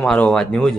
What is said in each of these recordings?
મારો અવાજ ન્યૂઝ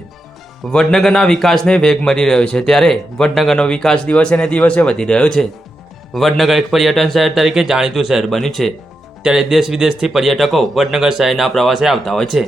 વડનગરના વિકાસને વેગ મળી રહ્યો છે ત્યારે વડનગરનો વિકાસ દિવસે ને દિવસે વધી રહ્યો છે. વડનગર એક પર્યટન શહેર તરીકે જાણીતું શહેર બન્યું છે. ત્યારે દેશ વિદેશથી પર્યટકો વડનગર શહેરના પ્રવાસે આવતા હોય છે.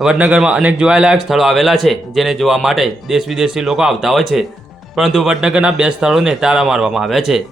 વડનગરમાં અનેક જોવાલાયક સ્થળો આવેલા છે, જેને જોવા માટે દેશ વિદેશથી લોકો આવતા હોય છે. પરંતુ વડનગરના બે સ્થળોને તારા મારવામાં આવ્યા છે.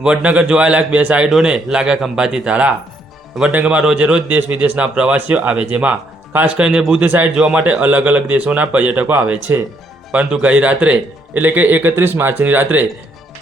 વડનગર જોવાલાયક બે સાઈડોને લાગ્યા ખંભાતી તાળા વડનગરમાં રોજે રોજ દેશ વિદેશના પ્રવાસીઓ આવે, જેમાં ખાસ કરીને બુદ્ધ સાઇડ જોવા માટે અલગ અલગ દેશોના પર્યટકો આવે છે. પરંતુ ગઈ રાત્રે, એટલે કે એકત્રીસ માર્ચની રાત્રે,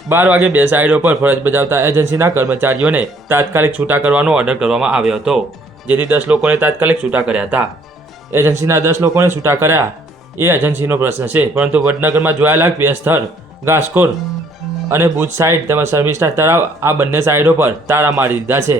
બાર વાગે બે સાઇડો પર ફરજ બજાવતા એજન્સીના કર્મચારીઓને તાત્કાલિક છૂટા કરવાનો ઓર્ડર કરવામાં આવ્યો હતો, જેથી દસ લોકોને તાત્કાલિક છૂટા કર્યા હતા. એજન્સીના દસ લોકોને છૂટા કર્યા, એ એજન્સીનો પ્રશ્ન છે, પરંતુ વડનગરમાં જોયેલા વ્યસ્થળ સ્થળ ઘાસકોર અને ભુજ સાઇડ તેમજ શર્મિષ્ઠા તળાવ આ બંને સાઇડો પર તાળા મારી દીધા છે.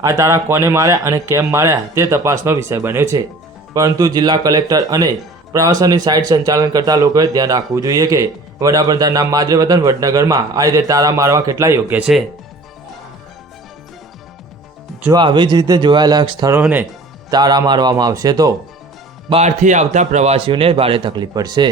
આ તાળા કોને માર્યા અને કેમ માર્યા તે તપાસનો વિષય બન્યો છે. પરંતુ જિલ્લા કલેક્ટર અને પ્રવાસનની સાઇટ સંચાલન કરતા લોકોએ ધ્યાન રાખવું જોઈએ કે વડાપ્રધાનના માદરેવતન વડનગરમાં આ રીતે તારા મારવા કેટલા યોગ્ય છે. જો આવી જ રીતે જોવાયેલા સ્થળોને તારા મારવામાં આવશે તો બહારથી આવતા પ્રવાસીઓને ભારે તકલીફ પડશે.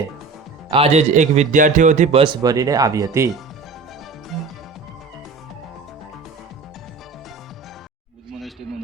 આજે જ એક વિદ્યાર્થીઓથી બસ ભરીને આવી હતી.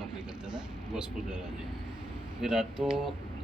નોકરી કરતા હતા. રાત તો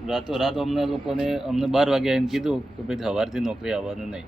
રાતો રાત અમને લોકોને અમને બાર વાગે આવીને કીધું કે ભાઈ સવારથી નોકરી આવવાનું નહીં.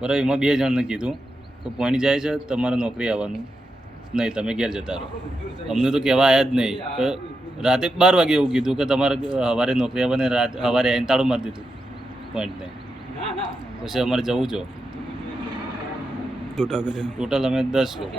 બરાબર એમાં બે જણને કીધું કે પોણી જાય છે તમારે નોકરી આવવાનું નહીં તમે ઘેર જતા રહો. અમને તો કહેવા આવ્યા જ નહીં કે રાતે બાર વાગે એવું કીધું કે તમારે સવારે નોકરી આવવાની રાત સવારે આવીને તાળું મારી દીધું પોઈન્ટને. પછી અમારે જવું છો ટોટલ અમે દસ લોકો.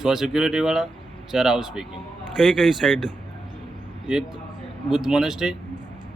છ સિક્યુરિટીવાળા ચાર હાઉસ સ્પીકિંગ કઈ કઈ સાઈડ એક બુદ્ધ મોનેસ્ટ્રી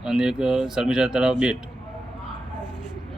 અને એક શર્મિષ્ઠા તળાવ બેટ.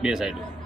બે સાઈડ.